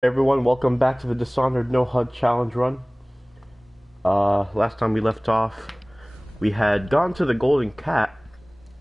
everyone, welcome back to the Dishonored No HUD Challenge Run. Uh, last time we left off, we had gone to the Golden Cat,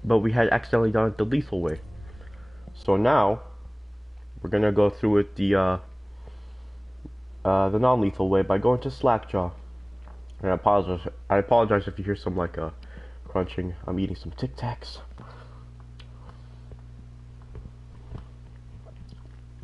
but we had accidentally done it the lethal way. So now, we're gonna go through it the, uh, uh, the non-lethal way by going to Slackjaw. And I apologize, I apologize if you hear some, like, uh, crunching. I'm eating some Tic Tacs.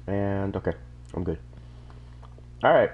And, okay. I'm good. Alright.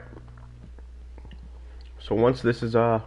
So once this is, uh...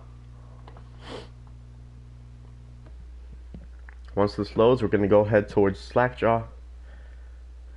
Once this loads, we're to go head towards Slackjaw.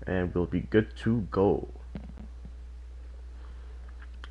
And we'll be good to go.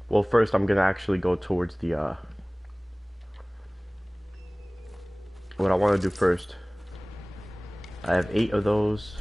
Well, first I'm to actually go towards the, uh... What I want to do first. I have eight of those.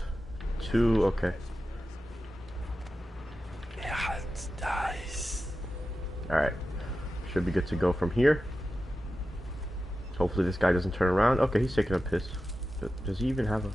Two, okay. Alright. Should be good to go from here. Hopefully this guy doesn't turn around. Okay, he's taking a piss. Does he even have a...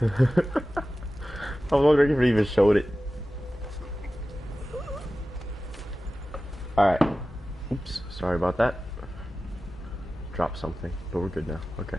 I was wondering if he even showed it. Alright. Oops, sorry about that. Drop something, but we're good now. Okay.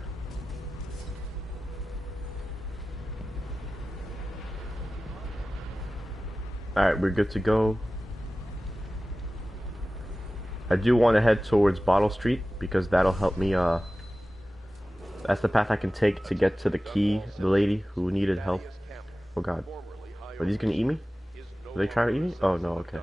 Alright, we're good to go. I do want to head towards Bottle Street because that'll help me, uh, that's the path I can take to get to the key, the lady who needed help. Oh god. Are these gonna eat me? Are they trying to eat me? Oh no, okay.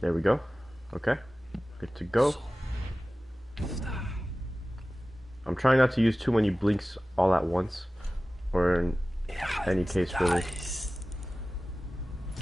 There we go. Okay. Good to go. I'm trying not to use too many blinks all at once. Or in any case really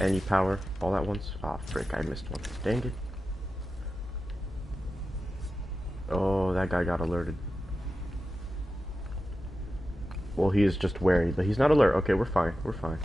any power all at once. Ah, oh, frick, I missed one. Dang it. Oh, that guy got alerted. Well, he is just wary, but he's not alert. Okay, we're fine. We're fine.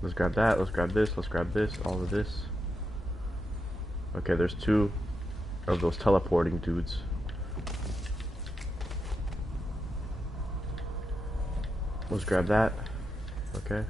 Let's grab that. Let's grab this. Let's grab this. All of this. Okay, there's two of those teleporting dudes. Let's grab that. Okay.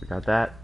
We got that.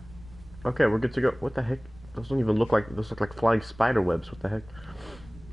Okay, we're good to go. What the heck? Those don't even look like those look like flying spider webs. What the heck?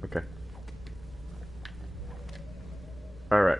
Okay. Alright.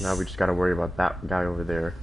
Now we just gotta worry about that guy over there.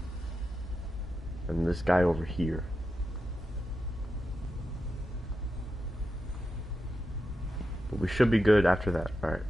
And this guy over here. But we should be good after that. Alright.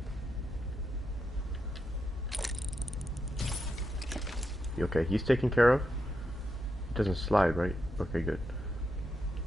Okay, he's taken care of. It doesn't slide, right? Okay, good.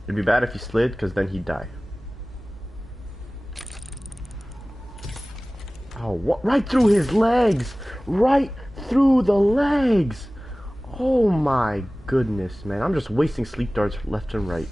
It'd be bad if he slid, because then he'd die. Oh, what? Right through his legs! Right through the legs! Oh my goodness, man. I'm just wasting sleep darts left and right.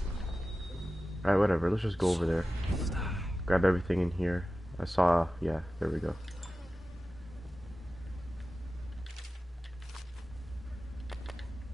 Alright, whatever. Let's just go over there. Grab everything in here. I saw... Yeah, there we go.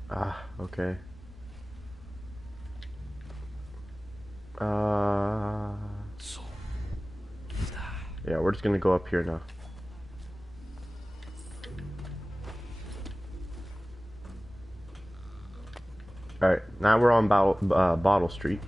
Ah, okay. Uh... Yeah, we're just gonna go up here now. Alright, now we're on Bo uh, Bottle Street.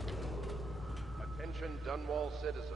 Attention Dunwall citizens.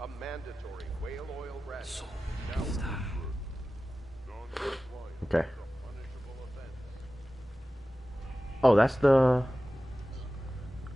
A mandatory whale oil ration. Okay. Oh, that's the...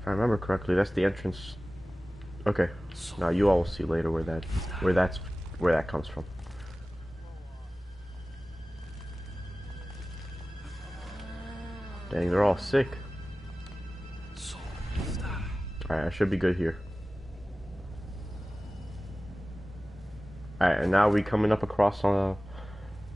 If I remember correctly, that's the entrance. Okay. Now you all will see later where that, where that's, where that comes from. Dang, they're all sick. Alright, I should be good here. Alright, and now we coming up across on uh,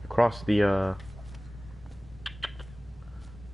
across the uh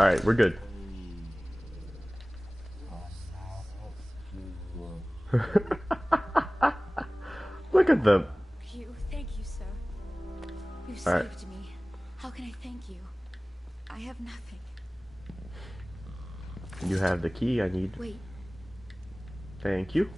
Alright, we're good. Look at them. you. Thank you, sir. You All right. saved me. How can I thank you? I have nothing. You have the key I need. Wait, Thank you.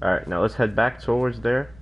Alright, now let's head back towards there.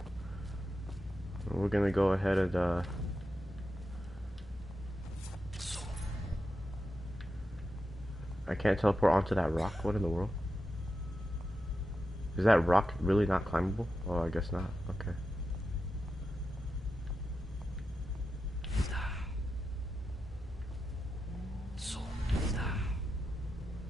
We're gonna go ahead and, uh... I can't teleport onto that rock? What in the world? Is that rock really not climbable? Oh, I guess not. Okay.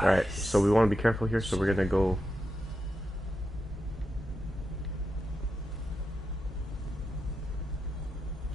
Alright, so we want to be careful here, so we're gonna go...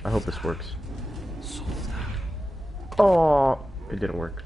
I hope this works. Oh, it didn't work.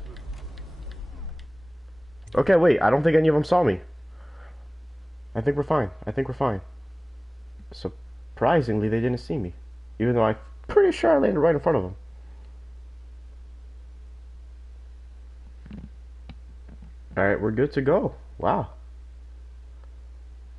Okay, wait, I don't think any of them saw me. I think we're fine. I think we're fine. Surprisingly, they didn't see me. Even though I'm pretty sure I landed right in front of them. Alright, we're good to go. Wow.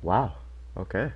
Wow. Okay.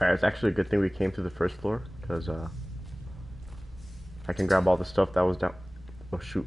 Alright, it's actually a good thing we came to the first floor, because, uh... I can grab all the stuff that was down... Oh, shoot.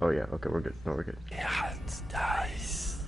Oh, yeah, okay, we're good. No, we're good. Yeah, it's nice.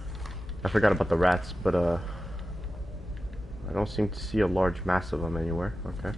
I forgot about the rats, but, uh... I don't seem to see a large mass of them anywhere. Okay.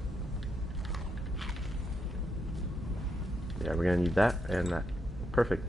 Yeah, we're gonna need that and that. Perfect.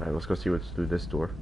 Alright, let's go see what's through this door.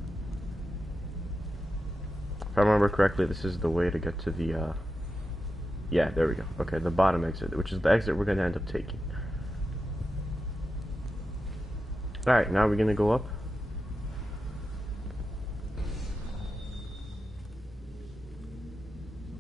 If I remember correctly, this is the way to get to the, uh... Yeah, there we go. Okay, the bottom exit, which is the exit we're gonna end up taking. Alright, now we're gonna go up.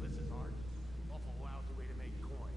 This is art. Awful lousy way to make coin.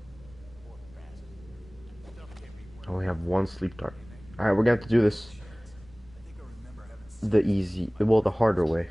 Poor bastard. Stuff can't be worth I only have one sleep dart. Alright, we're gonna have to do this the easy, well, the harder way.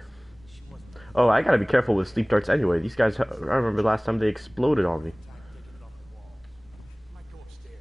Oh, I gotta be careful with sleep darts anyway. These guys, I remember last time they exploded on me. I might go upstairs.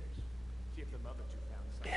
See if them other two found something.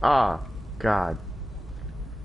Ah, God.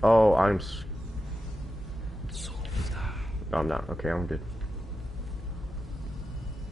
Oh, I'm. No, I'm not. Okay, I'm good.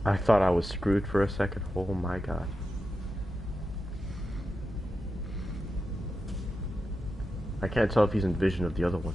I thought I was screwed for a second. Oh my God. I can't tell if he's in vision of the other one.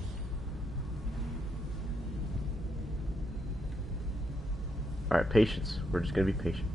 Alright, patience. We're just gonna be patient.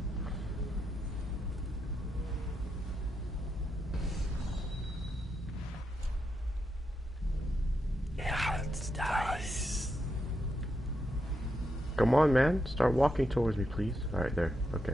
Come on, man. Start walking towards me, please. Alright, there. Okay.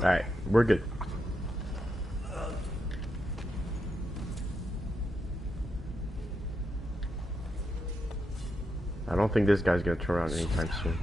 Alright, we're good. I don't think this guy's gonna turn around anytime soon.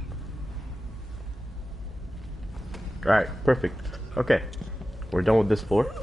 Alright, perfect. Okay, we're done with this floor.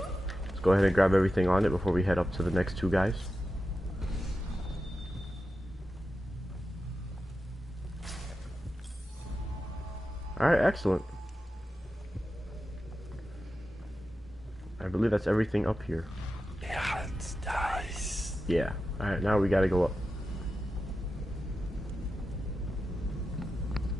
Let's go ahead and grab everything on it before we head up to the next two guys. Alright, excellent. Believe that's everything up here. Yeah. It's nice. Yeah. Alright, now we gotta go up.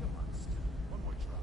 Come on, Stu. One more try.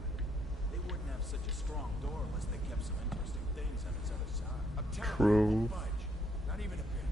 They wouldn't have such a strong door unless they kept some interesting things on its other side. I'm telling True. you, not much. Not even a bit.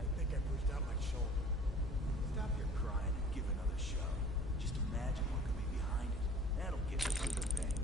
I think I pushed out my shoulder. Stop your crying and give another shove. Just imagine what could be behind it. That'll get you through the pain.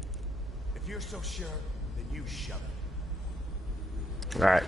If you're so sure, then you shove it. Alright.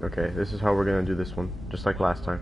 Okay, this is how we're gonna do this one, just like last time.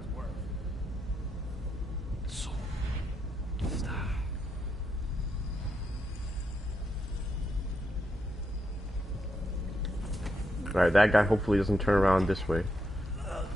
Alright, that guy hopefully doesn't turn around this way.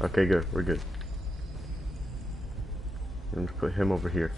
Okay, good. We're good. I'm gonna put him over here.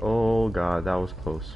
Oh god, that was close.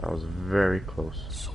That was very close.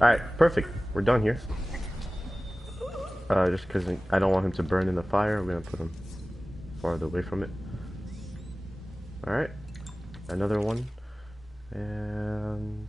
Alright, perfect. We're done here. Uh, just because I don't want him to burn in the fire, I'm gonna put him farther away from it. Alright. Another one. And...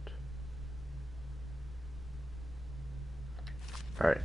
Alright.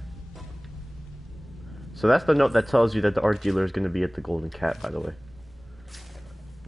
So that's the note that tells you that the art dealer is going to be at the Golden Cat, by the way.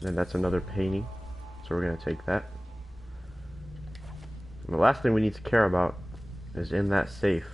And that's another painting. So we're going to take that. And the last thing we need to care about is in that safe.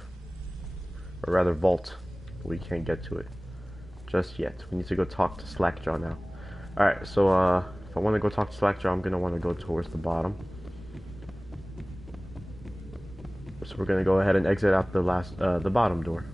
Or rather vault. We can't get to it. Just yet. We need to go talk to Slackjaw now. Alright, so uh, if I want to go talk to Slackjaw, I'm going to want to go towards the bottom. So we're going to go ahead and exit out the last, uh, the bottom door.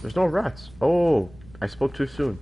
There's no rats. Oh, I spoke too soon.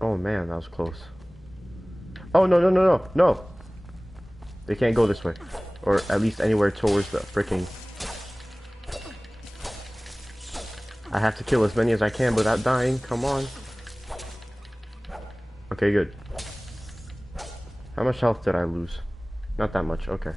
Oh man, that was close. Oh no no no no no! They can't go this way, or at least anywhere towards the freaking. I have to kill as many as I can without dying. Come on. Okay, good. How much health did I lose? Not that much. Okay.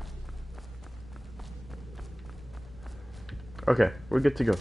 Okay, we're good to go.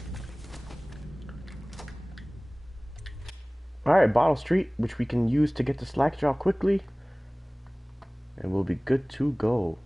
Alright, Bottle Street, which we can use to get to Slackjaw quickly. And we'll be good to go.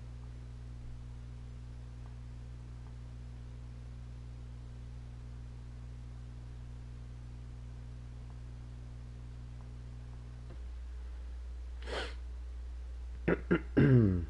Aim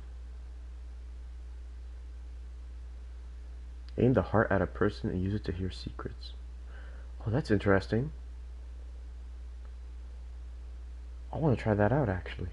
the heart at a person and use it to hear secrets. Oh, that's interesting. I want to try that out actually.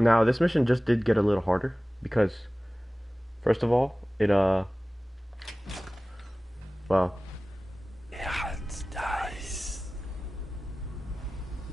Now, this mission just did get a little harder because first of all, it uh well,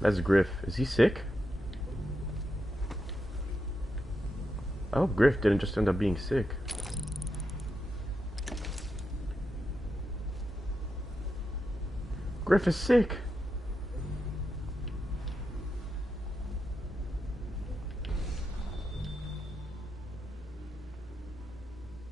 that's Griff. Is he sick? I hope Griff didn't just end up being sick. Griff is sick.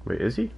Wait, is he?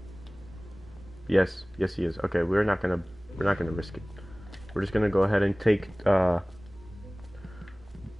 Yes, yes he is. Okay, we're not gonna we're not gonna risk it. We're just gonna go ahead and take uh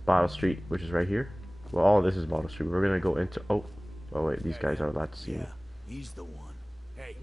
Bottle Street, which is right here. Well all this is Bottle Street. We're gonna go into oh Oh wait, these guys are allowed to see me. He's the one. Hey,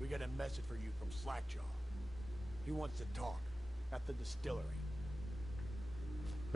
we got a message for you from Slackjaw. He wants to talk at the distillery.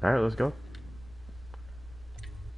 Alright, let's go.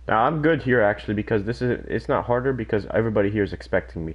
Now I'm good here actually because this is it's not harder because everybody here is expecting me.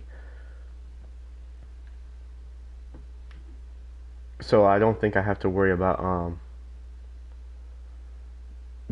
So I don't think I have to worry about um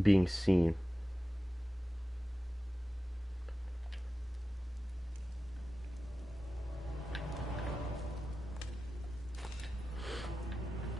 being seen.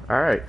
Alright.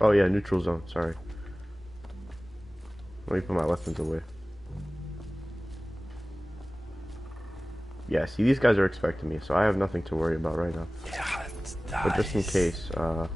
Oh yeah, neutral zone, sorry. Let me put my weapons away. Yeah, see, these guys are expecting me, so I have nothing to worry about right now. But just in case, uh...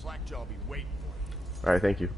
Slackjaw be waiting for you. Alright, thank you.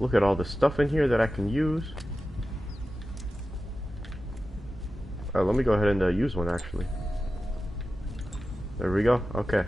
Look at all the stuff in here that I can use. Alright, let me go ahead and uh, use one, actually. There we go, okay.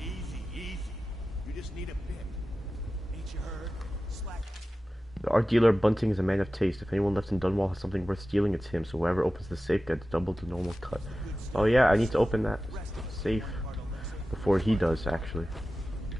Easy, easy. You just need a bit. Ain't you heard? Slack. Art dealer Bunting is a man of taste. If anyone left in Dunwall has something worth stealing, it's him. So whoever opens the safe gets double the normal cut. Oh yeah, I need to open that safe before he does, actually.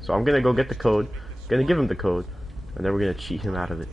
So I'm gonna go get the code, gonna give him the code, and then we're gonna cheat him out of it.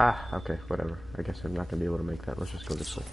Ah, okay, whatever. I guess I'm not gonna be able to make that. Let's just go this way.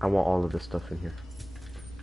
I want all of this stuff in here.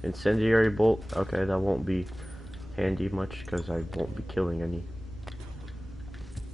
Incendiary bolt. Okay, that won't be handy much because I won't be killing any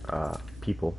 uh, people.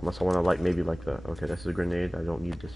Unless I want to like maybe like the. Okay, this is a grenade. I don't need this.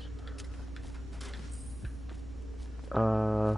Uh.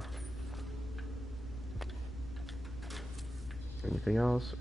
Anything else?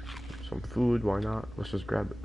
Some food, why not? Let's just grab it.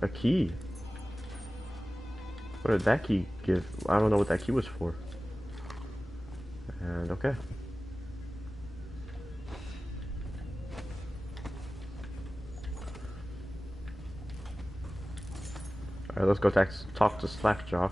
A key. What did that key give? I don't know what that key was for. And okay. Alright, let's go talk, talk to Slackjaw.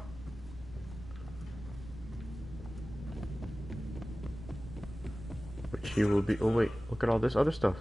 Which he will be. Oh, wait, look at all this other stuff.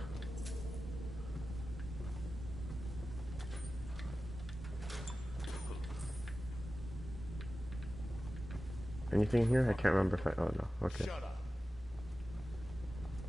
Anything here? I can't remember if I. Oh, no. Okay.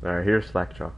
Alright, here's Slackjaw.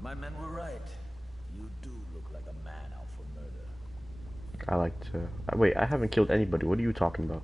My men were right. You do look like a man out for murder. I like to. uh, Wait, I haven't killed anybody. What are you talking about?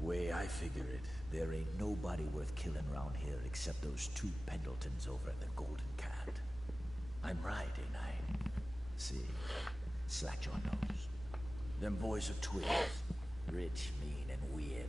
Way I figure it, there ain't nobody worth killing around here except those two Pendletons over at the Golden Cat. I'm right, ain't I? See, Slackjaw knows. Them boys are twins. Rich, mean, and weird.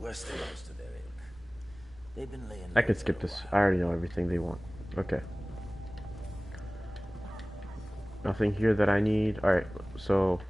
Worse than most of their ilk. They've been laying I can skip this. I already know everything they want. Okay. Nothing here that I need. Alright, so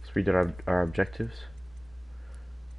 let's read our, our objectives.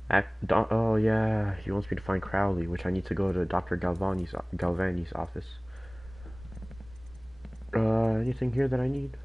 Act, do, oh yeah, he wants me to find Crowley, which I need to go to Dr. Galvani's Galvani's office. Uh, anything here that I need?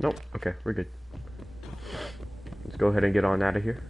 Nope. Okay, we're good. Let's go ahead and get on out of here.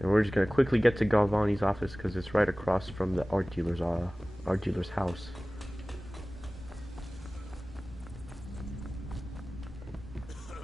And we're just gonna quickly get to Galvani's office because it's right across from the art dealer's uh, art dealer's house.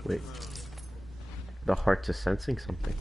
Wait. The heart is sensing something.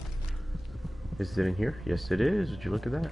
Is it in here? Yes, it is. Would you look at that?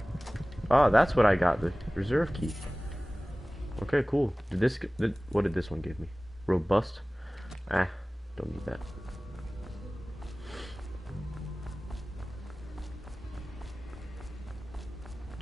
Ah, that's what I got. The reserve key. Okay, cool. Did this? Did, what did this one give me? Robust. Ah, don't need that.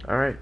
All right.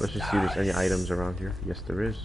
Let's just see if there's any items around here. Yes, there is.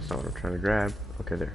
That's not what I'm trying to grab. Okay, there.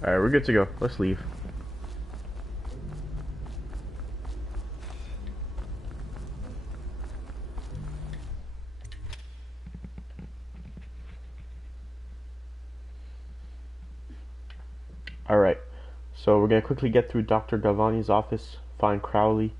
Alright, we're good to go. Let's leave. Alright, so we're gonna quickly get through Dr. Galvani's office, find Crowley,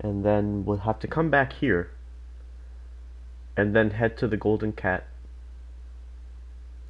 and then we'll have to come back here and then head to the Golden Cat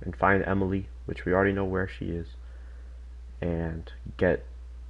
and find Emily, which we already know where she is, and get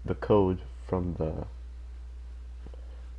the code from the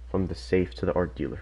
from the safe to the art dealer.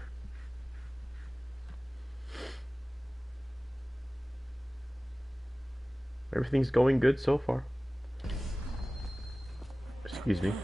Everything's going good so far. Excuse me.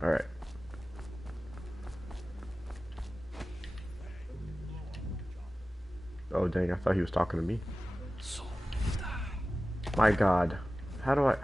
Alright. Oh dang, I thought he was talking to me. My god. How do I...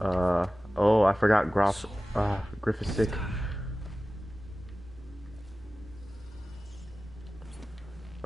Uh, oh, I forgot Groff, uh, Griff is sick.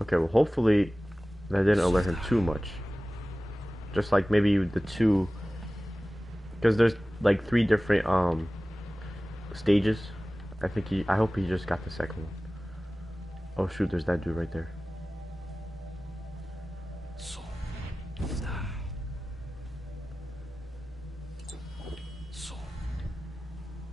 Okay, well hopefully that didn't alert him too much. Just like maybe the two, because there's like three different um stages. I think he, I hope he just got the second one. Oh shoot, there's that dude right there.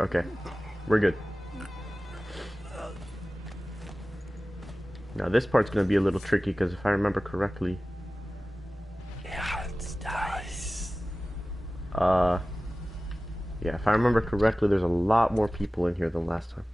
Okay, we're good. Now this part's gonna be a little tricky because if I remember correctly, uh, Yeah, if I remember correctly, there's a lot more people in here than last time.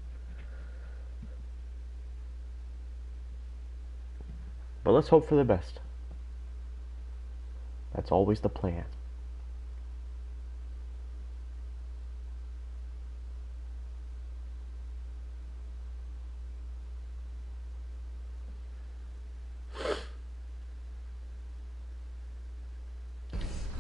But let's hope for the best. That's always the plan.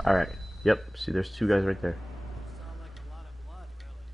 Alright. Yep. See, there's two guys right there. Like a lot of blood, really.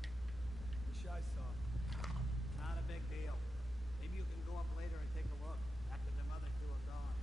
Wish I saw. Not a big deal. Maybe you can go up later and take a look after them other two are gone.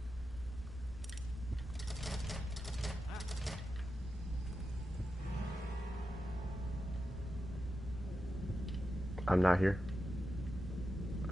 I'm not here.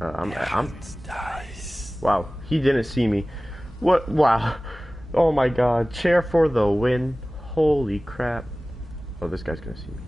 Uh, I'm. I'm. Wow, he didn't see me. What? Wow. Oh my God. Chair for the win. Holy crap. Oh, this guy's gonna see me.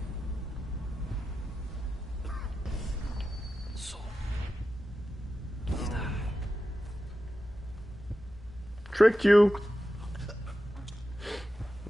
Tricked you.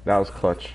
That was clutch.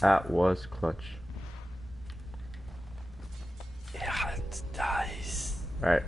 That was clutch. Alright.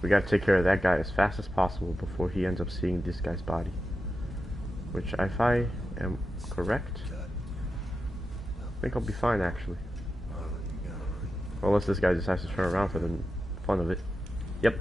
We gotta take care of that guy as fast as possible before he ends up seeing this guy's body. Which, if I am correct, I think I'll be fine actually. Unless this guy decides to turn around for the fun of it. Yep.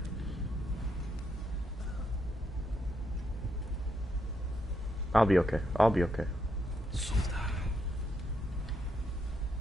I'll be okay. I'll be okay.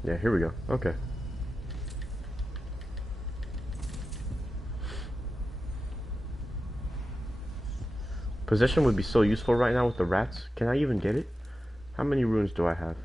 Yeah, here we go. Okay. Possession would be so useful right now with the rats. Can I even get it? How many runes do I have?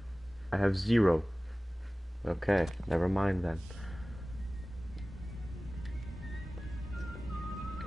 I have zero. Okay, never mind then.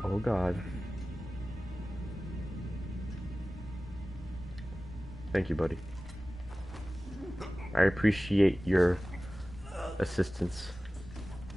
Oh god. Thank you, buddy. I appreciate your assistance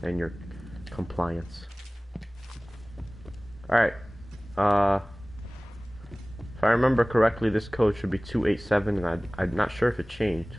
and your compliance. Alright. Uh if I remember correctly, this code should be 287, and I, I'm not sure if it changed.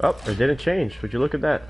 Oh, it didn't change. Would you look at that?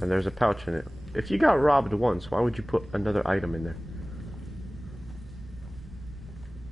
And there's a pouch in it. If you got robbed once, why would you put another item in there?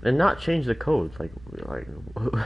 And not change the code, like, like,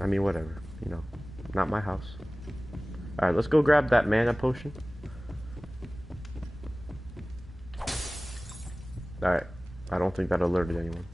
I mean, whatever, you know, not my house. Alright, let's go grab that mana potion. Alright, I don't think that alerted anyone.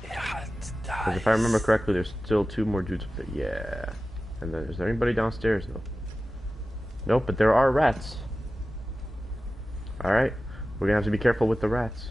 Because if I remember correctly, there's still two more dudes up there. Yeah. And then, is there anybody downstairs, though? Nope, but there are rats. Alright, we're gonna have to be careful with the rats.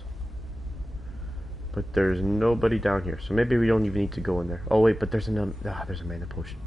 But there's nobody down here, so maybe we don't even need to go in there. Oh wait, but there's an ah, there's a mana potion.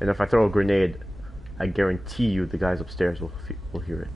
And if I throw a grenade, I guarantee you the guys upstairs will will hear it.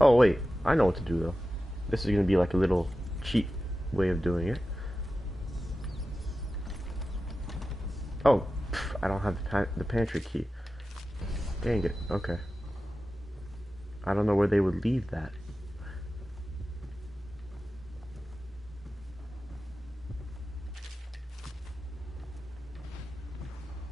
Oh wait, I know what to do though. This is gonna be like a little cheap way of doing it. Oh, pff, I don't have the, pa the pantry key. Dang it. Okay. I don't know where they would leave that.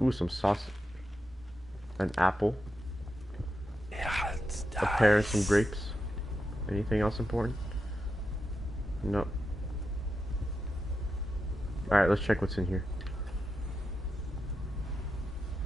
Ooh, some sauce. An apple. A pear and some grapes. Anything else important? No. Alright, let's check what's in here.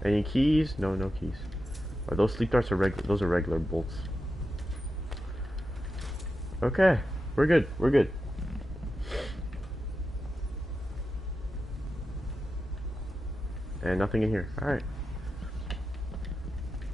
Any keys? No, no keys. Are those sleep darts are regular? Those are regular bolts. Okay, we're good. We're good. And nothing in here. Alright.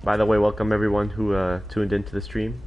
By the way, welcome everyone who uh, tuned into the stream.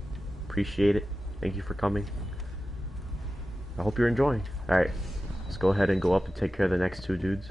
Appreciate it. Thank you for coming. I hope you're enjoying. Alright. Let's go ahead and go up and take care of the next two dudes.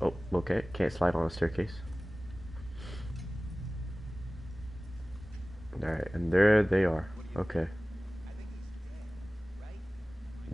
Oh, okay. Can't slide on a staircase. Alright, and there they are. Okay.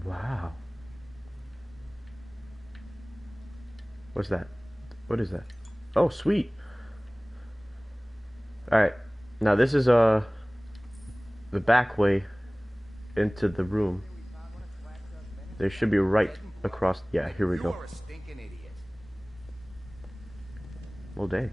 Wow. What's that? What is that? Oh, sweet. Alright. Now this is, uh... the back way into the room. They should be right across. Yeah, here we go. You're a stinking idiot. Well, dang.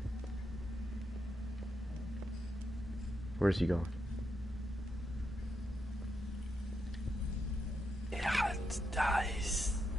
Where's he going?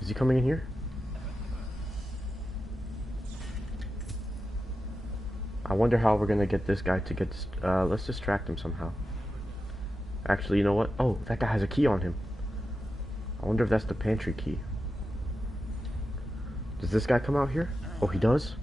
Is he coming in here? I wonder how we're gonna get this guy to get. Uh, let's distract him somehow. Actually, you know what? Oh, that guy has a key on him. I wonder if that's the pantry key. Does this guy come out here? Oh, he does?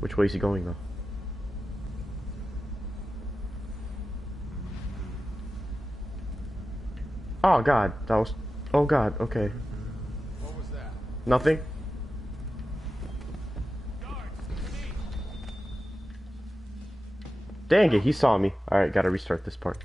Which way is he going, though? Oh, God. That was... Oh, God. Okay. What was that? Nothing? Dang it, he saw me. Alright, gotta restart this part.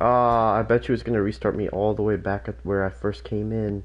Uh, I bet you it's gonna restart me all the way back at where I first came in.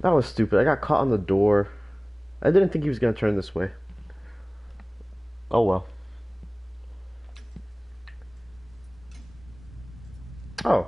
That was stupid. I got caught on the door. I didn't think he was gonna turn this way. Oh well. Oh.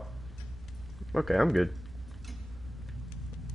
Okay, I'm good.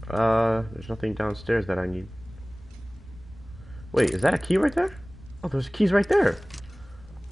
Uh, there's nothing downstairs that I need. Wait, is that a key right there? Oh, there's keys right there.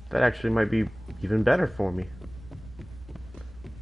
That actually might be even better for me.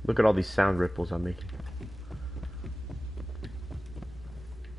Look at all these sound ripples I'm making.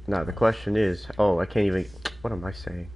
Now, the question is... Oh, I can't even... What am I saying?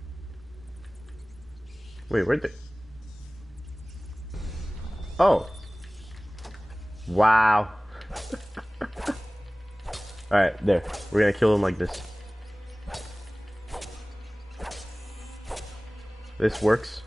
Wait, where'd the... Oh. Wow. Alright, there. We're gonna kill him like this. This works.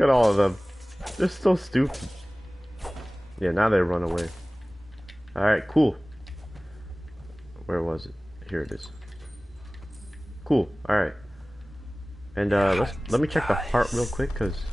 Look at all of them. They're so stupid. Yeah, now they run away. Alright, cool. Where was it? Here it is. Cool. Alright. And uh, let's let me check the heart real quick, cause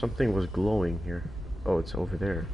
something was glowing here. Oh, it's over there.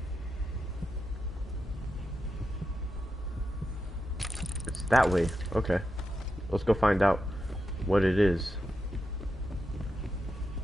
It's that way. Okay. Let's go find out what it is.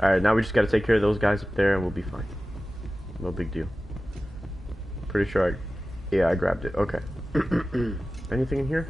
Alright, now we just gotta take care of those guys up there and we'll be fine. No big deal. Pretty sure I... Yeah, I grabbed it. Okay. Anything in here?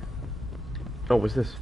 Oh, what's this?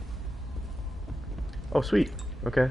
Oh, sweet. Okay.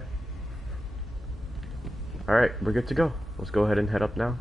Alright, we're good to go. Let's go ahead and head up now.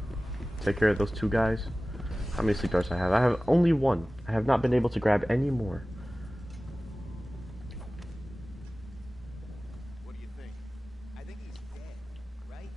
Take care of those two guys. How many sleep darts I have? I have only one. I have not been able to grab any more. What do you think? I think he's dead, right?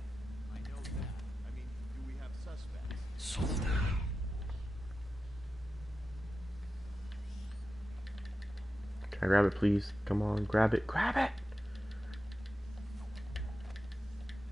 I know that. I mean, do we have suspects? Can I grab it, please? Come on, grab it. Grab it!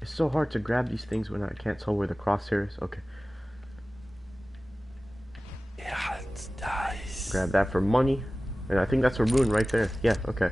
It's so hard to grab these things when I can't tell where the crosshair is. Okay. Grab that for money. And I think that's a rune right there. Yeah, okay.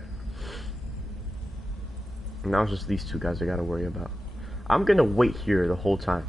Now it's just these two guys I gotta worry about. I'm gonna wait here the whole time.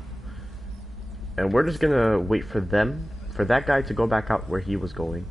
And we're just gonna wait for them, for that guy to go back out where he was going.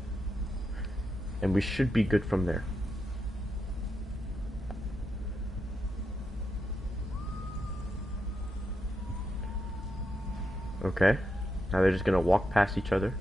And we should be good from there. Okay. Now they're just gonna walk past each other.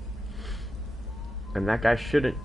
And that guy shouldn't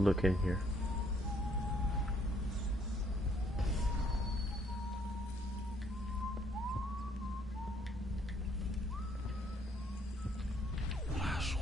look in here.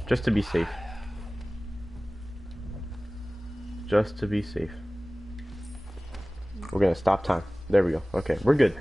Just to be safe. Just to be safe. We're gonna stop time. There we go. Okay, we're good.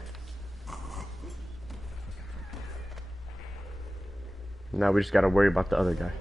Now we just gotta worry about the other guy.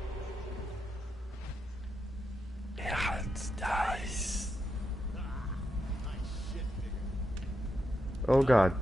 Oh god.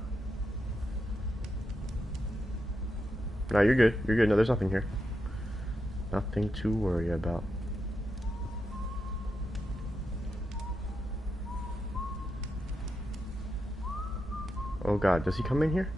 No, you're good. You're good. No, there's nothing here. Nothing to worry about. Oh god, does he come in here?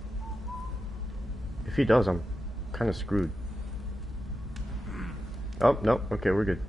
If he does, I'm kind of screwed. Oh, no. Okay, we're good.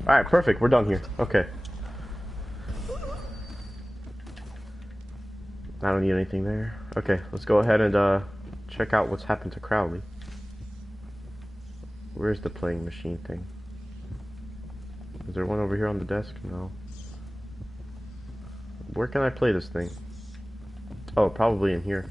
Alright, perfect. We're done here. Okay. I don't need anything there. Okay, let's go ahead and uh, check out what's happened to Crowley. Where's the playing machine thing? Is there one over here on the desk? No. Where can I play this thing? Oh, probably in here.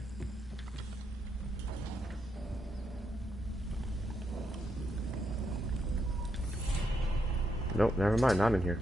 Nope, never mind, not in here.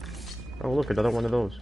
Oh, look, another one of those.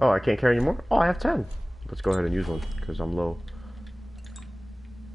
Oh, I can't carry anymore? Oh, I have 10. Let's go ahead and use one, because I'm low.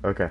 Okay.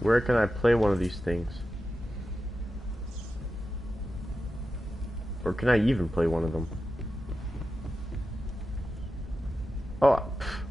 Where can I play one of these things? Or can I even play one of them? Oh,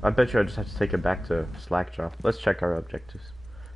I bet you I just have to take it back to Slackjaw. Let's check our objectives.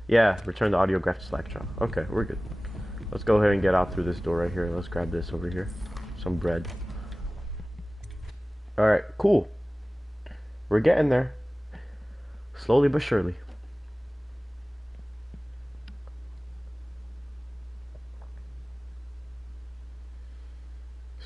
Yeah, return the audiograph to Slackjaw. Okay, we're good. Let's go ahead and get out through this door right here. Let's grab this over here. Some bread. Alright, cool. We're getting there. Slowly but surely.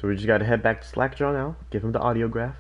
We just gotta head back to Slackjaw now, give him the audiograph,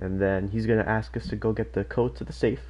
and then he's gonna ask us to go get the code to the safe.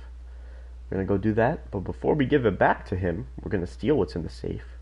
We're gonna go do that, but before we give it back to him, we're gonna steal what's in the safe.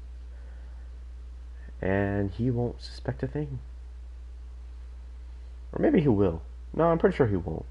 And he won't suspect a thing. Or maybe he will. No, I'm pretty sure he won't.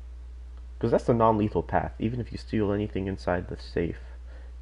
Because that's the non lethal path. Even if you steal anything inside the safe,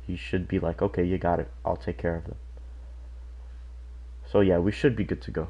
he should be like, okay, you got it. I'll take care of them. So yeah, we should be good to go.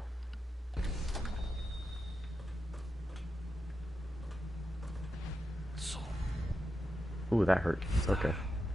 Ooh, that hurt. Okay.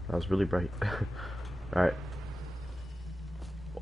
That was really bright. Alright.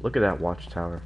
Look at that watchtower.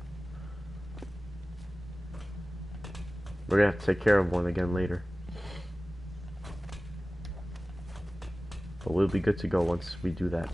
We're gonna have to take care of one again later. But we'll be good to go once we do that.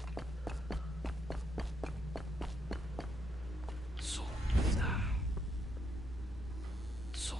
So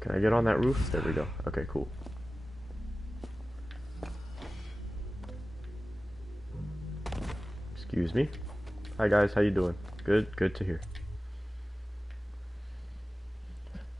can I get on that roof? There we go. Okay, cool. Excuse me. Hi guys, how you doing? Good, good to hear.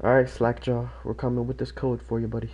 Alright, Slackjaw, we're coming with this code for you, buddy.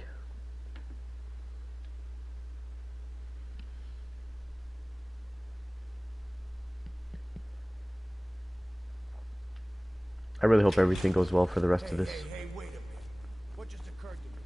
I really hope everything goes well for the rest of this. hey, hey, wait a minute. What just occurred to me?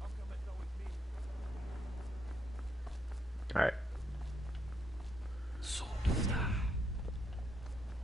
How come it's always me? Alright.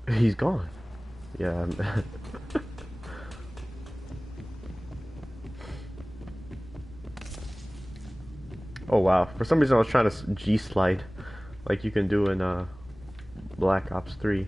He's gone. Yeah. Oh wow. For some reason I was trying to G slide like you can do in uh Black Ops 3.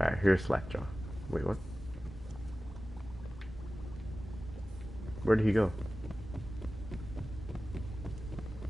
Alright, here's Slackjaw. Wait, what? Where did he go?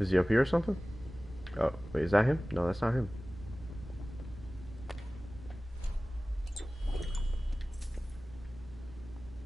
Is he up here or something? Oh, wait, is that him? No, that's not him.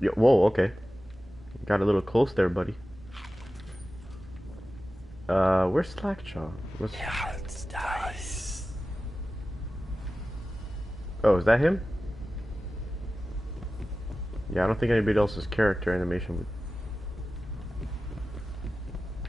Yeah, whoa, okay. Got a little close there, buddy. Uh, where's Slackjaw? What's... Oh, is that him? Yeah, I don't think anybody else's character animation would...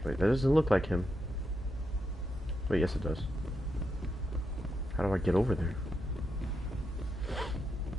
Wait, that doesn't look like him. Wait, yes it does. How do I get over there?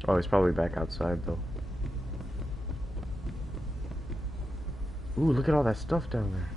Oh, he's probably back outside, though. Ooh, look at all that stuff down there.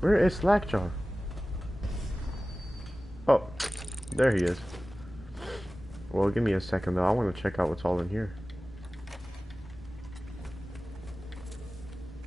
Where is Slackjaw? Oh, there he is. Well, give me a second though. I want to check out what's all in here.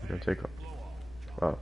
I'm gonna take. a- Oh.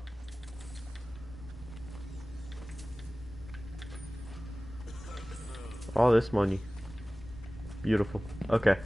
All this money. Beautiful. Okay.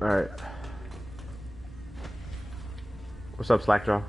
Alright. What's up, Slackjaw?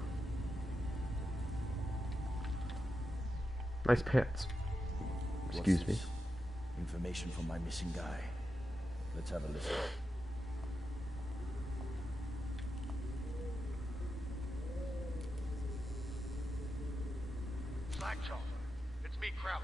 Nice pants. Excuse me. Information from my missing guy. Let's have a listen. Slackjaw. It's me, Crowley.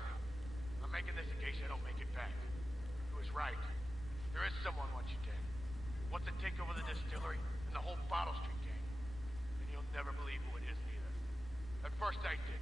I'm making this in case I don't make it back. He was right. There is someone wants you dead. Wants to take over the distillery and the whole Bottle Street gang. And you'll never believe who it is neither. At first I did.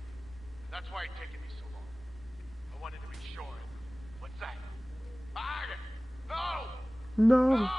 That's why it's taken me so long. I wanted to be sure. What's that? Hide it! No! No.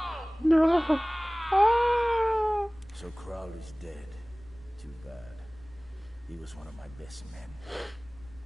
No. Ah. So Crowley's dead. Too bad. He was one of my best men.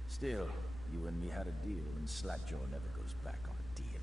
Still, you and me had a deal, and Slackjaw never goes back on a deal.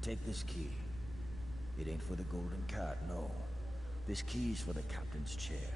Take this key. It ain't for the Golden Cat, no. This key's for the captain's chair.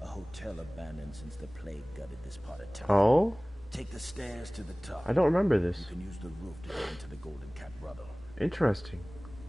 A hotel abandoned since the plague gutted this part of town. Oh, Take the stairs to the top. I don't remember this. You can use the roof to get into the Golden Cat Brother. Interesting.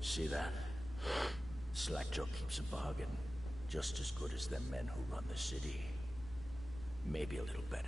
See that? Slackjaw keeps a bargain. Just as good as the men who run the city. Maybe a little better.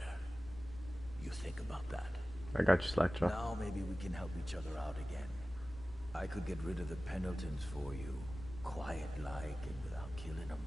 You think about that. I got you, Slackjaw. Now maybe we can help each other out again. I could get rid of the Pendletons for you. Quiet-like and without killing them.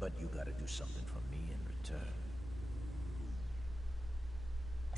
But you gotta do something for me in return.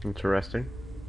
Interesting.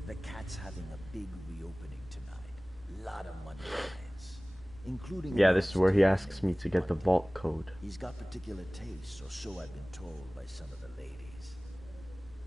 The cat's having a big reopening tonight. Lot of money clients. Including Yeah, this is where he asks me to get the vault code. He's got particular tastes, or so I've been told by some of the.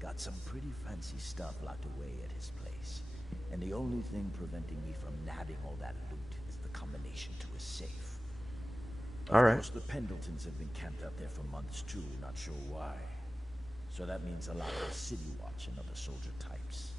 Got some pretty fancy stuff locked away at his place. And the only thing preventing me from nabbing all that loot is the combination to his safe. All right. Of course, the Pendletons have been camped out there for months too, not sure why. So that means a lot of City Watch and other soldier types.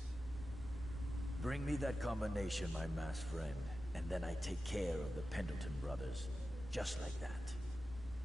Bring me that combination, my masked friend, and then I take care of the Pendleton brothers. Just like that.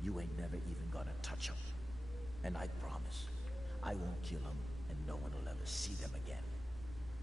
You ain't never even gonna touch them. And I promise, I won't kill them, and no one will ever see them again.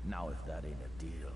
Now if that ain't a deal,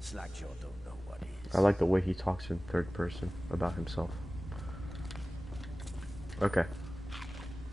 Slackjaw don't know what is. I like the way he talks in third person about himself. Okay.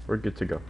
We're good to go.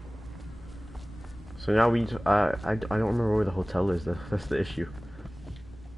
So now we, uh, I, I don't remember where the hotel is, that's, the issue.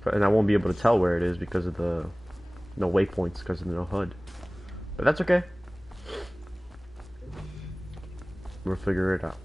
And I won't be able to tell where it is because of the, no waypoints, because of the no HUD. But that's okay. We'll figure it out.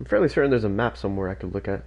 I'm fairly certain there's a map somewhere I could look at.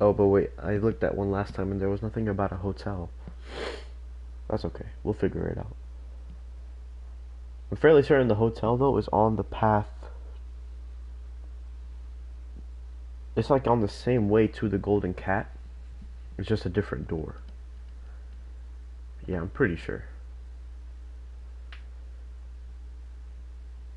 Oh, but wait, I looked at one last time and there was nothing about a hotel. That's okay, we'll figure it out. I'm fairly certain the hotel, though, is on the path. It's like on the same way to the Golden Cat. It's just a different door. Yeah, I'm pretty sure.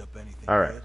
Up anything All right. good?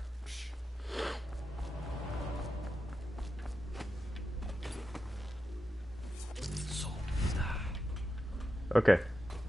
Okay.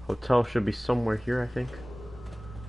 Hotel should be somewhere here, I think.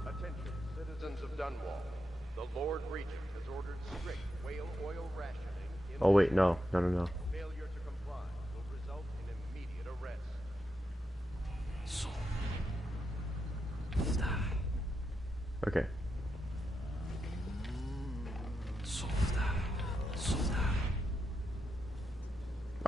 Attention, citizens of Dunwall. The Lord Regent has ordered strict whale oil rationing. In Oh, wait, no. No, no, no. Failure to comply will result in immediate arrest. Okay.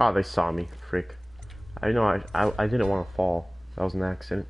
Oh, they saw me. Freak. I know I, I, I didn't want to fall. That was an accident.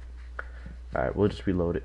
Alright, we'll just reload it.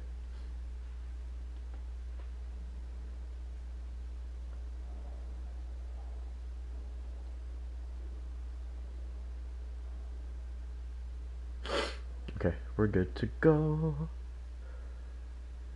Okay, we're good to go.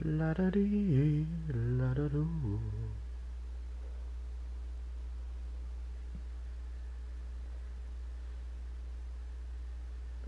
La da dee, la da doo.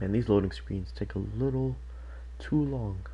Man, these loading screens take a little too long.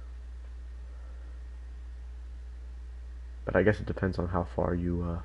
But I guess it depends on how far you uh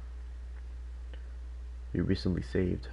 you recently saved.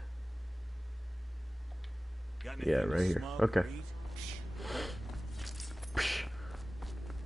Yeah, right here. Okay.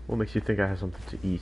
What makes you think I have something to eat?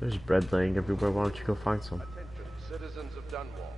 There's bread laying everywhere. Why don't you go find some? Attention, citizens of Dunwall.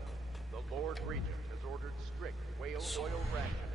The Lord Regent has ordered strict whale oil rationing in this area.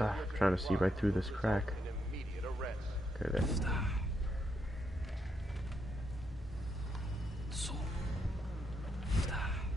Ah, Failure trying to see right through this crack. in immediate arrest. Okay, there.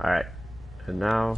Alright. And now...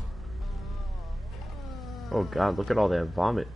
Oh god, look at all that vomit.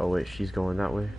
Oh wait, she's going that way.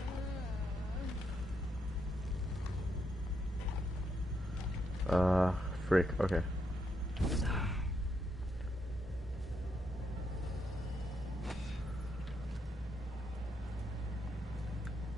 Uh, frick, okay.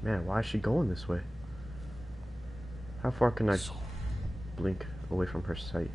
Man, why is she going this way? How far can I blink away from her sight?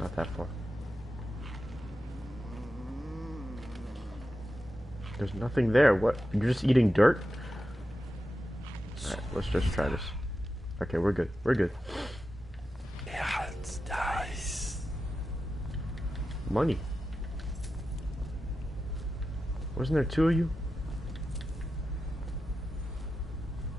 Not that far. There's nothing there. What? You're just eating dirt? Alright, let's just try this. Okay, we're good. We're good. Money. Wasn't there two of you?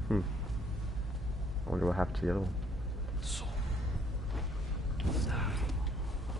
Hmm. I wonder what happened to the other one.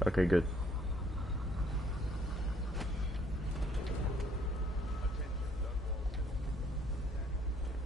Okay, good.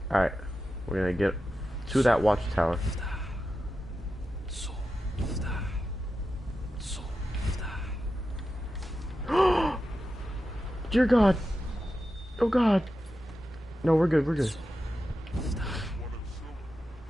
Alright, we're gonna get to that watchtower. Dear God! Oh God! No, we're good, we're good.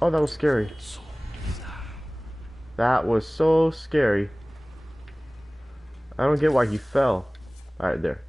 Oh, that was scary. That was so scary. I don't get why he fell. Alright, there.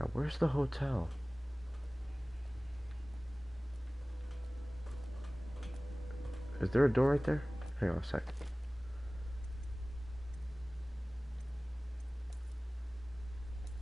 Now, where's the hotel? Is there a door right there? Hang on a sec.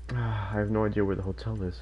I have no idea where the hotel is.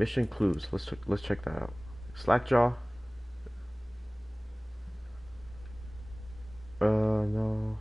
Mission clues. Let's ch- let's check that out. Slackjaw. Uh no.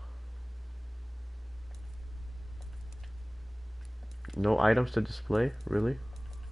No items to display, really?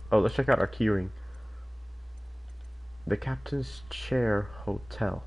Oh, let's check out our keyring. The Captain's Chair Hotel.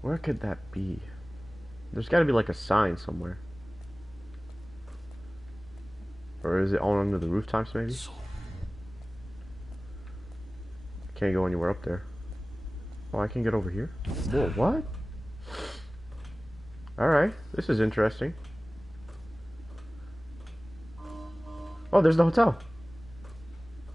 Where could that be? There's got to be like a sign somewhere. Or is it all under the rooftops maybe? Can't go anywhere up there. Oh, I can get over here? Whoa, what? Alright, this is interesting. Oh, there's the hotel.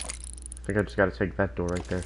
I think I just gotta take that door right there.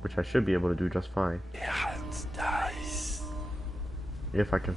Which I should be able to do just fine. If I can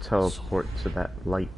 teleport to that light.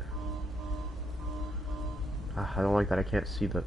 Ah, I don't like that I can't see the...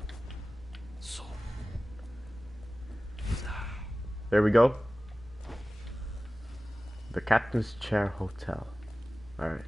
There we go. The Captain's Chair Hotel. Alright.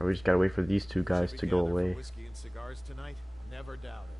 We just gotta wait for these two guys to go away. Whiskey and cigars tonight? Never doubt it.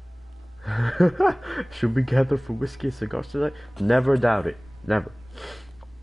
Should we gather for whiskey and cigars tonight? Never doubt it. Never.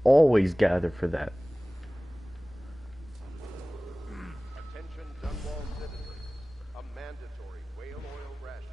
Always gather for that. Attention Dunwall citizens. A mandatory whale oil ration.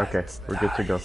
Okay, we're good to go.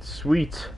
Sweet.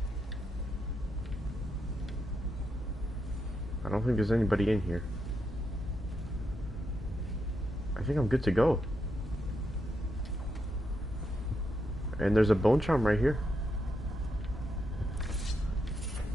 I don't think there's anybody in here. I think I'm good to go. And there's a bone charm right here.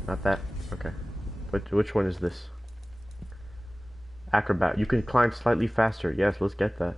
Not that. Okay. But which one is this? Acrobat. You can climb slightly faster. Yes, let's get that.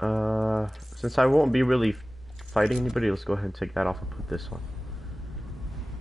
Uh, since I won't be really fighting anybody, let's go ahead and take that off and put this on.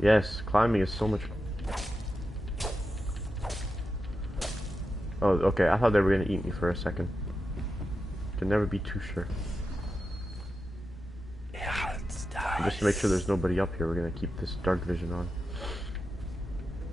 Yes, climbing is so much. Oh, okay. I thought they were gonna eat me for a second. Can never be too sure. Just to make sure there's nobody up here, we're gonna keep this dark vision on.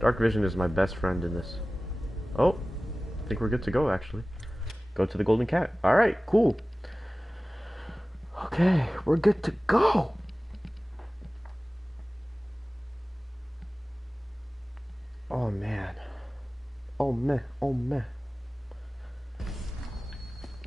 Dark vision is my best friend in this. Oh, I think we're good to go actually. Go to the golden cat. Alright, cool. Okay, we're good to go. Oh man. Oh man. Oh man.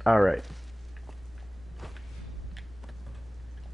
Alright.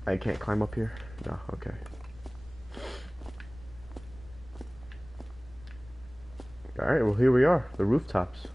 I can't climb up here? No, okay. Alright, well here we are, the rooftops.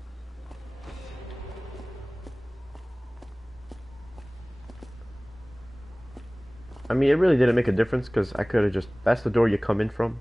I mean, it really didn't make a difference because I could have just, that's the door you come in from.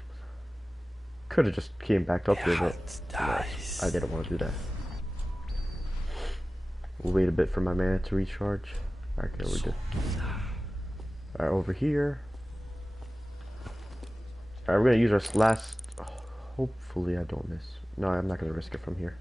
Could have just came back up here, but I didn't want to do that. We'll wait a bit for my mana to recharge. Okay, we're good. Alright, over here. Alright, we're gonna use our last. Oh, hopefully, I don't miss. No, I'm not gonna risk it from here.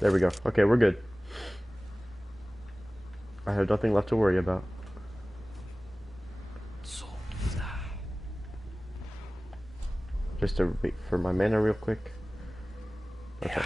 There we go. Okay, we're good. I have nothing left to worry about. Just to wait for my mana real quick. Okay.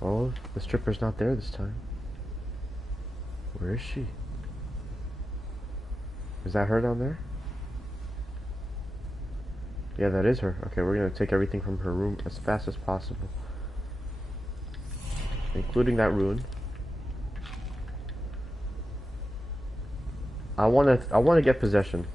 Oh, the stripper's not there this time. Where is she? Is that her down there? Yeah, that is her. Okay, we're gonna take everything from her room as fast as possible. Including that rune. I wanna I wanna get possession.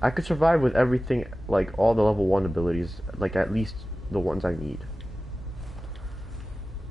I could survive with everything, like all the level 1 abilities, like at least the ones I need.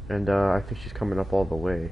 And uh, I think she's coming up all the way.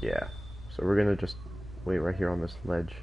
Yeah. So we're gonna just wait right here on this ledge.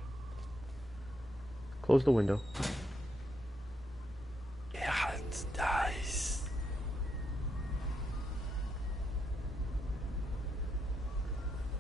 Close the window.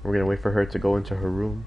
We're gonna wait for her to go into her room.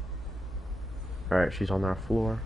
Alright, she's on our floor.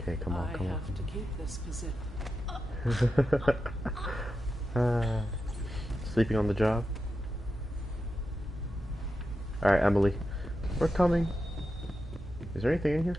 Okay, come on, I come on. have to keep this position. Ah, sleeping on the job. Alright, Emily. We're coming. Is there anything in here?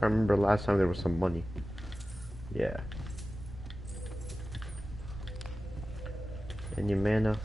I remember last time there was some money. Yeah. Any mana?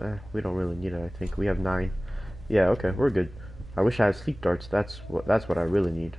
Eh, we don't really need it, I think. We have nine. Yeah, okay, we're good. I wish I had sleep darts. That's what that's what I really need.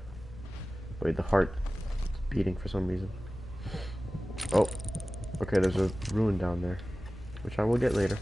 Wait, the heart is beating for some reason. Oh, okay. There's a rune down there, which I will get later.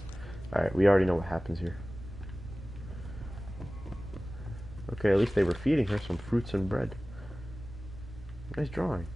All right, we already know what happens here. Okay, at least they were feeding her some fruits and bread. Nice drawing.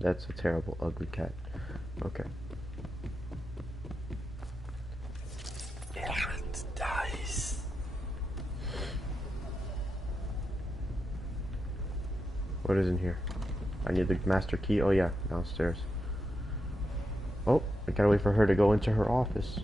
That's a terrible, ugly cat. Okay. What is in here? I need the master key. Oh yeah, downstairs. Oh, I gotta wait for her to go into her office.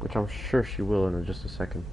Which I'm sure she will in just a second.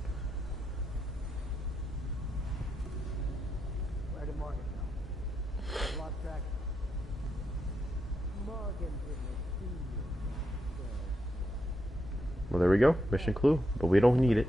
Where did Morgan go? I lost track. Morgan didn't see you. Well, there we go. Mission clue. But we don't need it.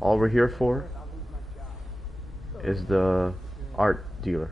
All we're here for I'll lose my job. is the art dealer.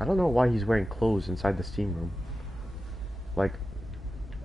I don't know why he's wearing clothes inside the steam room. Like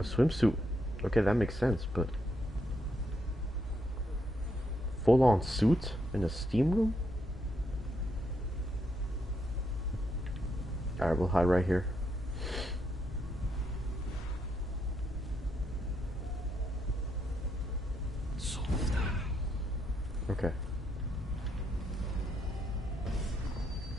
a swimsuit. Okay, that makes sense, but full on suit in a steam room? Alright, we'll hide right here.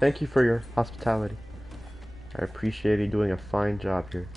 Thank you for your hospitality. I appreciate you doing a fine job here.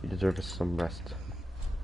You deserve some rest.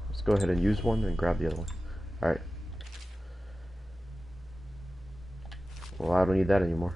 Let's go ahead and use one and grab the other one. Alright. Well, I don't need that anymore.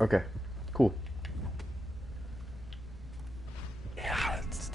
Okay, cool. Yeah, it's.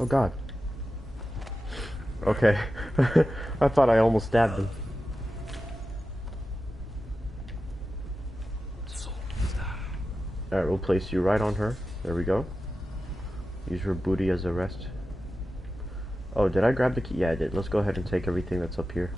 Oh god. Okay. I thought I almost stabbed him. Alright, we'll place you right on her. There we go. Use her booty as a rest. Oh, did I grab the key? Yeah, I did. Let's go ahead and take everything that's up here.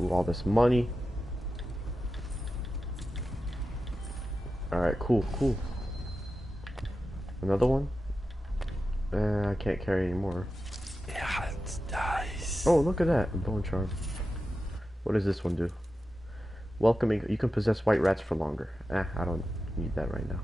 Ooh, all this money. Alright, cool, cool. Another one? Uh, I can't carry anymore. Oh, look at that. A bone charm. What does this one do? Welcoming. You can possess white rats for longer. Eh, I don't need that right now.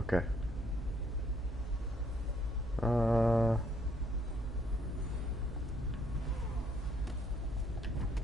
Okay. Uh.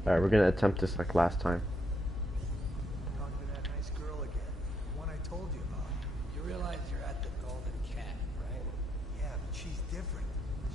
Alright, we're gonna attempt this like last time. Talking to that nice girl again. The one I told you about. You realize you're at the Golden Cat, right? Yeah, but she's different.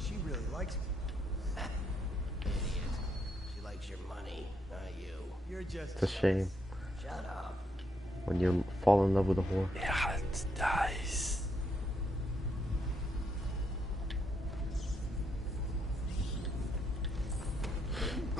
She really likes me. Idiot. She likes your money, not you. You're just It's a shame Shut up. when you fall in love with a whore.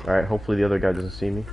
Alright, hopefully the other guy doesn't see me.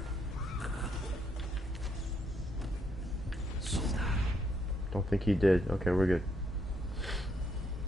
Don't think he did. Okay, we're good.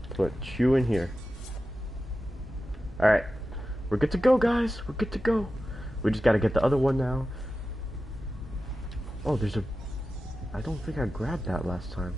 Put you in here. Alright. We're good to go, guys. We're good to go. We just gotta get the other one now. Oh, there's a... I don't think I grabbed that last time.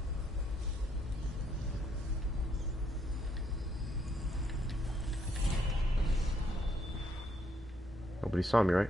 Nobody saw me, right?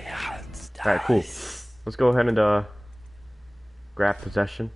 Yeah, it's time. Alright, cool. Let's go ahead and, uh... Grab possession.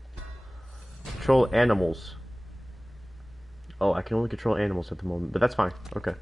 Control animals. Oh, I can only control animals at the moment, but that's fine. Okay.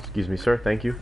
Excuse me, sir. Thank you.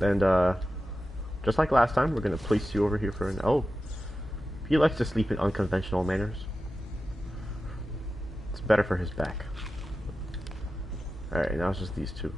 And, uh, just like last time, we're gonna place you over here for an. Oh, he likes to sleep in unconventional manners. It's better for his back. Alright, now it's just these two.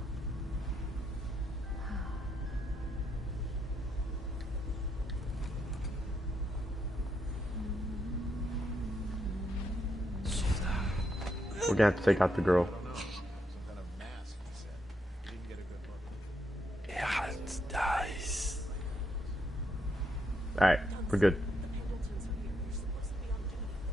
We're gonna have to take out the girl.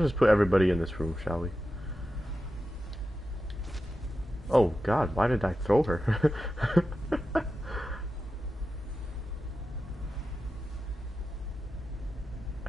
Let's just put everybody in this room, shall we? Oh god, why did I throw her?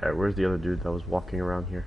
Alright, where's the other dude that was walking around here?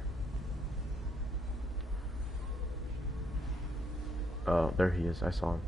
Oh, there he is. I saw him.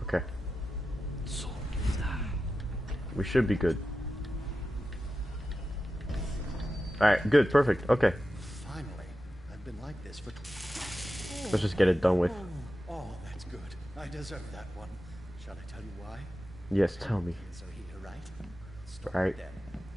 Okay. We should be good. Alright, good, perfect. Okay. Finally, I've been like this for. Let's just get it done with. Oh, oh, that's good. I deserve that one. Shall I tell you why? Yes, tell me. Here, right? Right. them.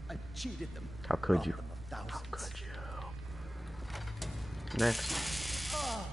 I cheated them. How could you? them of thousands. Next. Ah,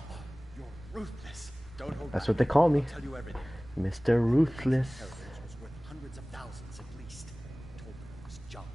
you're ruthless. Don't hold That's what they call me. Tell you everything. Mr. Ruthless. Heritage was worth hundreds of thousands at least. Told them it was junk.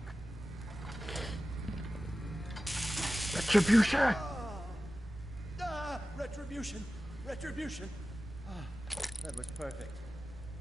Retribution! Ah! Retribution! Retribution! Ah, that was perfect.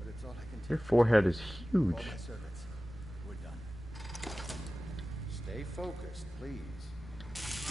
But it's all I can Your forehead is huge. We're done. Stay focused, please.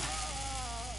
Ah!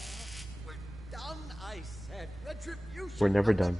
We're done, I said. Retribution! We're never done.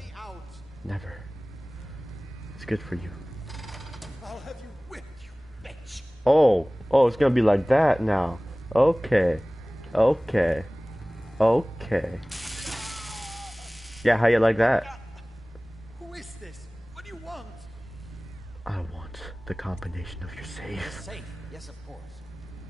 Never. It's good for you. I'll have you whipped, you bitch! Oh, oh, it's gonna be like that now. Okay. Okay. Okay. Yeah, how you like that? Who is this? What do you want? I want the combination of your safe. Safe, yes, of course.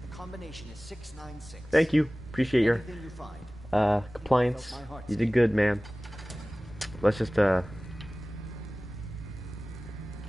The combination is 696. Thank you. Appreciate your you find. uh compliance. You did good, man. Let's just uh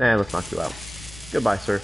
Eh, let's knock you out. Goodbye, sir.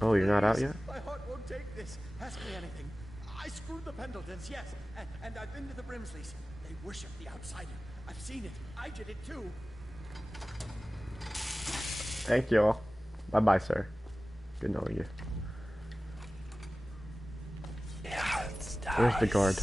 Oh, you're not out yet? My heart won't take this. Ask me anything. I screwed the Pendletons, yes. And, and I've been to the Brimsleys. They worship the outsider. I've seen it. I did it too. Thank you all. Bye bye, sir. Good knowing you. Where's the guard?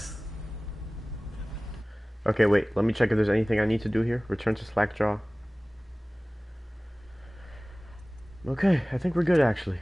Okay, wait. Let me check if there's anything I need to do here. Return to Slackjaw. Okay, I think we're good actually.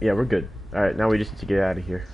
Yeah, we're good. Alright, now we just need to get out of here.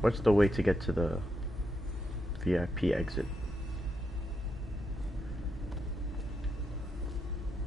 What's the way to get to the VIP exit?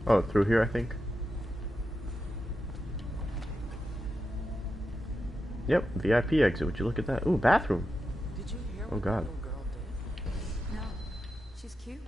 Oh, through here, I think. Yep, VIP exit. Would you look at that? Ooh, bathroom. Did you hear Oh, God. girl did? No, she's cute.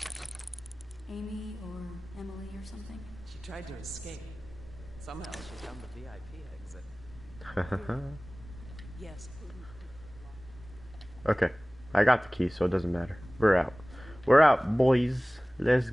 Amy or Emily or something. She tried to escape. Somehow she found the VIP exit. Yes. okay, I got the key, so it doesn't matter. We're out. We're out, boys. Let's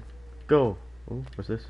go. Ooh, what's this?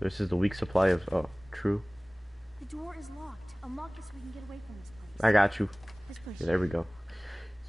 This is the weak supply of. Oh, true. The door is locked. Unlock it so we can get away from this place. I got you. Yeah, there we go.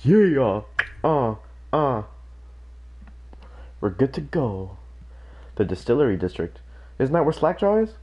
Yeah. Uh. Uh. We're good to go. The distillery district. Isn't that where Slackjaw is?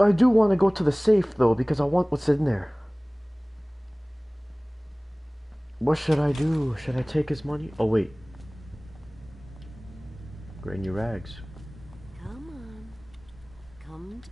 I do want to go to the safe though because I want what's in there. What should I do? Should I take his money? Oh wait. Granny Rags. Come on. Come.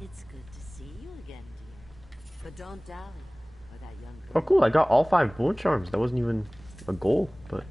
It's good to see you again, dear. But don't dally, or that young Oh cool, I got all five bullet charms. That wasn't even a goal, but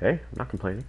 hey, I'm not complaining.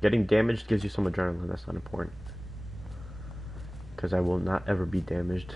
Getting damaged gives you some adrenaline, that's not important. Because I will not ever be damaged.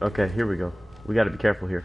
Okay, here we go. We gotta be careful here.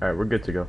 Alright, we're good to go.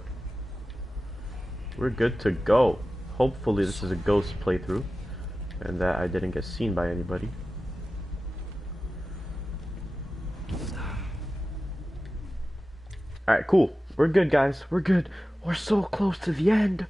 We're good to go. Hopefully this is a ghost playthrough. And that I didn't get seen by anybody. Alright, cool. We're good, guys. We're good. We're so close to the end.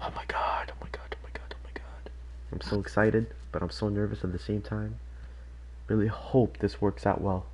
Oh my god. Oh my god. Oh my god. Oh my god. I'm so excited, but I'm so nervous at the same time. Really hope this works out well.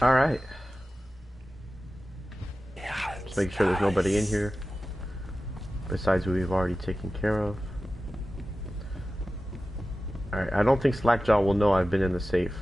Alright. Just make sure there's nobody in here. Besides who we've already taken care of. Alright, I don't think Slackjaw will know I've been in the safe.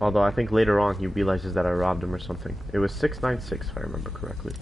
Although I think later on he realizes that I robbed him or something. It was 696 if I remember correctly.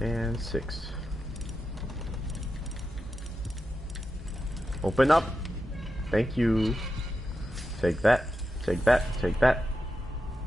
And 6. Open up! Thank you. Take that. Take that. Take that.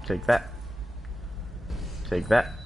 Take that. Take that.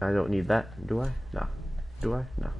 I don't need that, do I? No. Do I? No.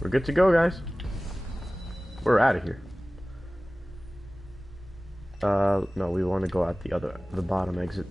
We're good to go, guys. We're out of here. Uh, no, we want to go out the other, the bottom exit.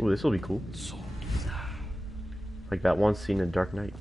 Ooh, this will be cool. Like that one scene in Dark Knight.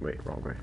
Wait, wrong way.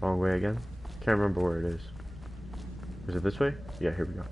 Wrong way again? Can't remember where it is. Is it this way? Yeah, here we go.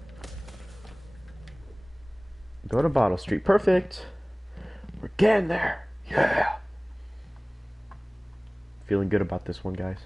Go to Bottle Street. Perfect! We're getting there! Yeah! Feeling good about this one, guys.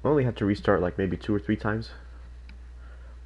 Only had to restart like maybe two or three times.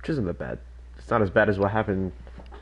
Which isn't that bad. It's not as bad as what happened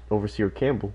Overseer Campbell.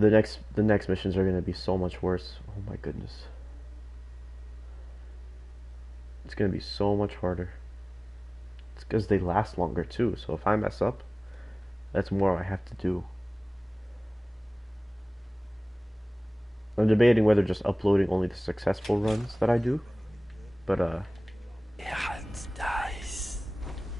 The next the next missions are gonna be so much worse. Oh my goodness. It's gonna be so much harder. It's because they last longer too, so if I mess up, that's more I have to do. I'm debating whether just uploading only the successful runs that I do. But uh Yeah.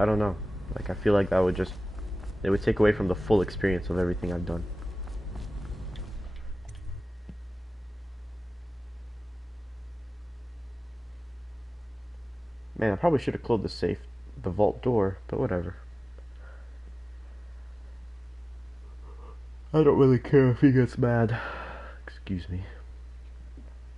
I don't know. Like I feel like that would just it would take away from the full experience of everything I've done. Man, I probably should have closed the safe, the vault door, but whatever. I don't really care if he gets mad. Excuse me.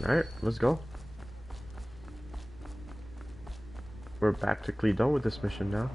Alright, let's go. We're practically done with this mission now.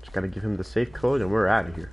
Just gotta give him the safe code and we're out of here.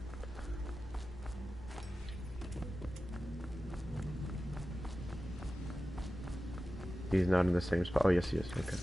He's not in the same spot. Oh, yes, he is. Okay.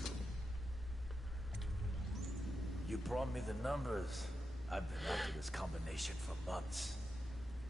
You brought me the numbers. I've been after this combination for months.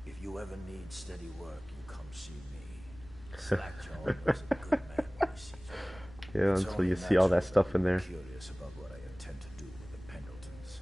If you ever need steady work, you come see me. Slackjaw was a good man when he sees me. Yeah, until you see all that stuff in there. Curious about what I intend to do with the Pendletons.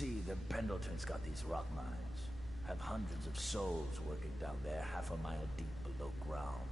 See, the Pendletons got these rock mines. Have hundreds of souls working down there half a mile deep below ground.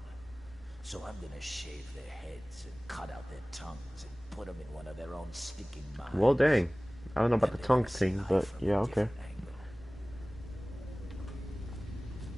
So I'm gonna shave their heads and cut out their tongues and put them in one of their own stinking mines. Well, dang. I don't know about the tongue thing, but yeah, okay.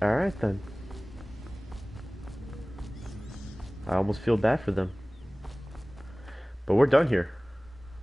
Alright then. I almost feel bad for them. But we're done here.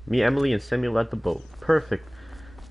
Me, Emily, and Samuel at the boat. Perfect.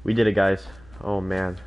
We did it, guys. Oh, man.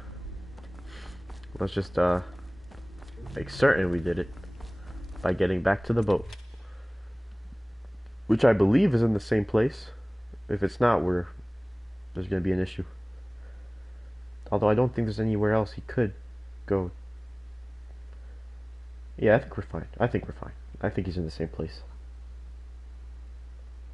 Let's just, uh, make certain we did it by getting back to the boat. Which I believe is in the same place. If it's not, we're there's going to be an issue. Although I don't think there's anywhere else he could go. Yeah, I think we're fine. I think we're fine. I think he's in the same place.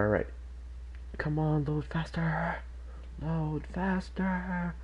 Alright. Come on, load faster. Load faster.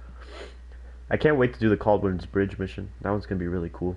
I can't wait to do the Caldwell's Bridge mission. That one's gonna be really cool.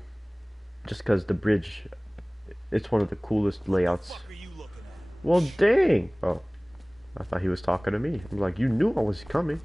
Just because the bridge, it's one of the coolest layouts. Well, dang. Oh, I thought he was talking to me. I'm like, you knew I was coming.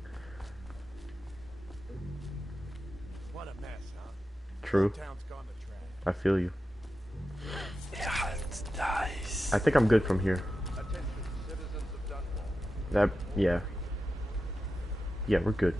What a mess, huh? True. Town's gone to trash. I feel you. Yeah, it's nice. I think I'm good from here. Attention, citizens of Dunwall. That, yeah. Yeah, we're good.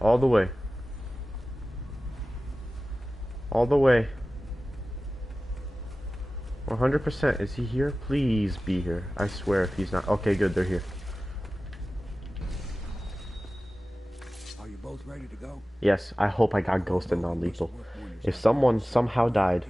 All the way. All the way. 100%. Is he here? Please be here. I swear if he's not. Okay, good. They're here. Are you both ready to go? Yes, I hope I got ghosted non-lethal. If someone somehow died,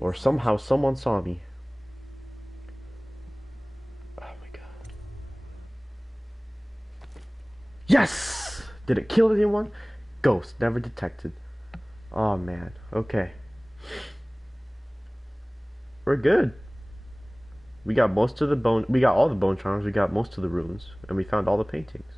or somehow someone saw me. Oh my god. Yes! Did it kill anyone? Ghost, never detected. Oh man, okay. We're good. We got most of the bone, we got all the bone charms, we got most of the runes, and we found all the paintings.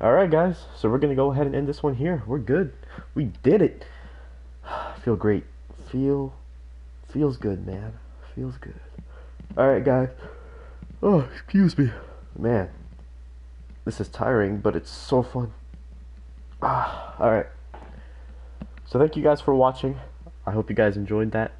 Alright guys, so we're gonna go ahead and end this one here. We're good. We did it. Feel great. Feel feels good, man. Feels good. Alright guys. Oh, excuse me. Man. This is tiring, but it's so fun. Ah, alright. So thank you guys for watching. I hope you guys enjoyed that.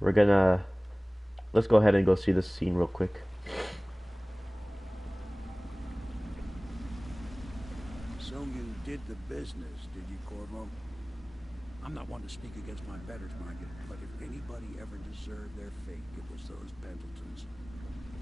We're gonna let's go ahead and go see this scene real quick. So you did the business, did you, Corvo? I'm not one to speak against my betters, mind you, but if anybody ever deserved their fate, it was those Pendletons.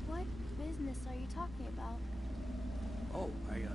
What business are you talking about? Oh, I, uh,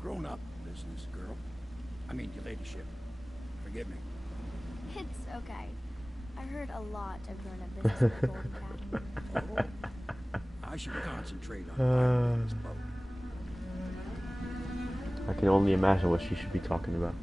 grown-up business, girl. I mean, your ladyship. Forgive me. It's okay. I heard a lot of grown-up business at the I should concentrate on Uh, this boat. I can only imagine what she should be talking about.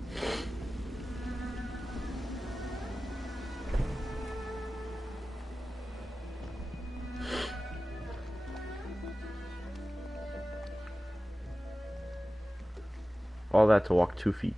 All that to walk two feet.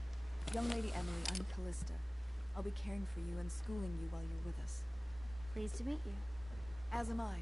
Young Lady Emily, I'm Callista. I'll be caring for you and schooling you while you're with us. Pleased to meet you. As am I.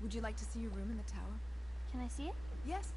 Would you like to see your room in the tower? Can I see it? Yes,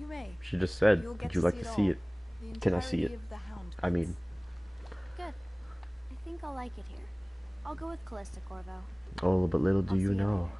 you may. She just said, You'll would you to like see to see all. it? Can I see it? of the Hound I mean, Good. I think I'll like it here. I'll go with Callista Corvo. oh, but little do I'll you see you know.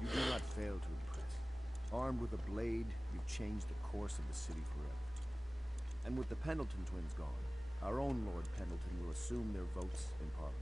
You do not fail to impress. Armed with a blade, you've changed the course of the city forever. And with the Pendleton twins gone, our own Lord Pendleton will assume their votes in Parliament.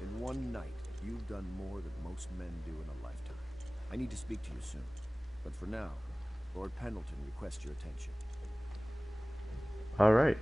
In one night, you've done more than most men do in a lifetime. I need to speak to you soon. But for now, Lord Pendleton requests your attention. Alright.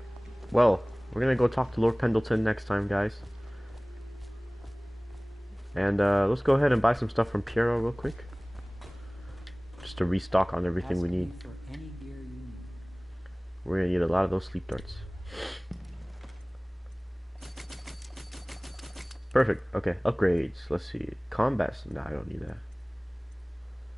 Well, we're gonna go talk to Lord Pendleton next time, guys. And uh, let's go ahead and buy some stuff from Piero real quick. Just to restock on everything we need. For any gear you need. We're gonna need a lot of those sleep darts. Perfect. Okay, upgrades. Let's see. Combat. No, I don't need that.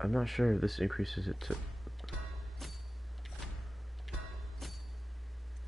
I'm not sure if this increases it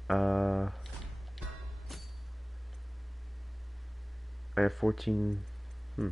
to. Uh. I have 14. Hmm.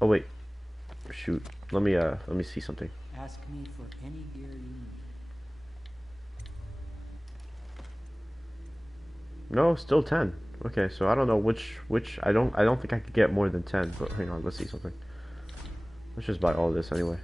Oh wait. Shoot. Let me uh. Let me see something. Ask me for any gear you need. No, still 10. Okay, so I don't know which which I don't I don't think I could get more than 10, but hang on, let's see something. Let's just buy all this anyway.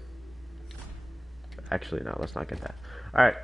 Actually, no, let's not get that. All right.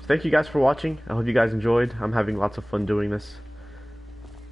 So thank you guys for watching. I hope you guys enjoyed. I'm having lots of fun doing this.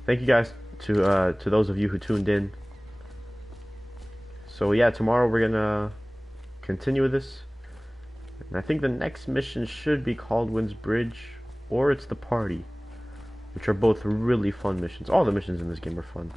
Thank you guys to uh to those of you who tuned in. So yeah, tomorrow we're going to continue with this. And I think the next mission should be Kaldwin's Bridge or it's the party which are both really fun missions. All the missions in this game are fun.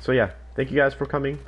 So yeah, thank you guys for coming.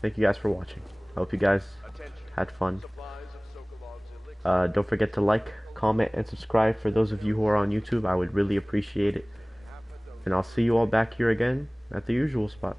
Thank you guys for watching. I hope you guys had fun. Uh, don't forget to like, comment, and subscribe for those of you who are on YouTube. I would really appreciate it. And I'll see you all back here again at the usual spot.